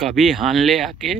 कभी हान ले आके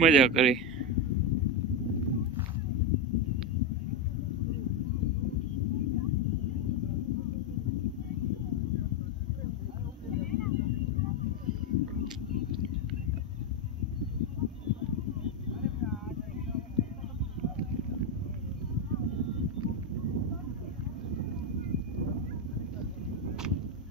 मज़ा करे।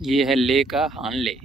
ये है ले का हानले।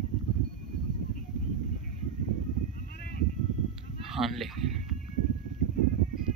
हानले।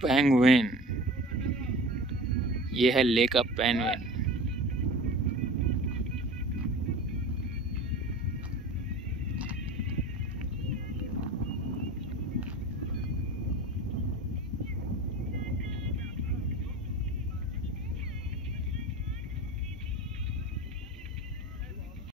पेंगुइन। ये है ले का पेंगुइन।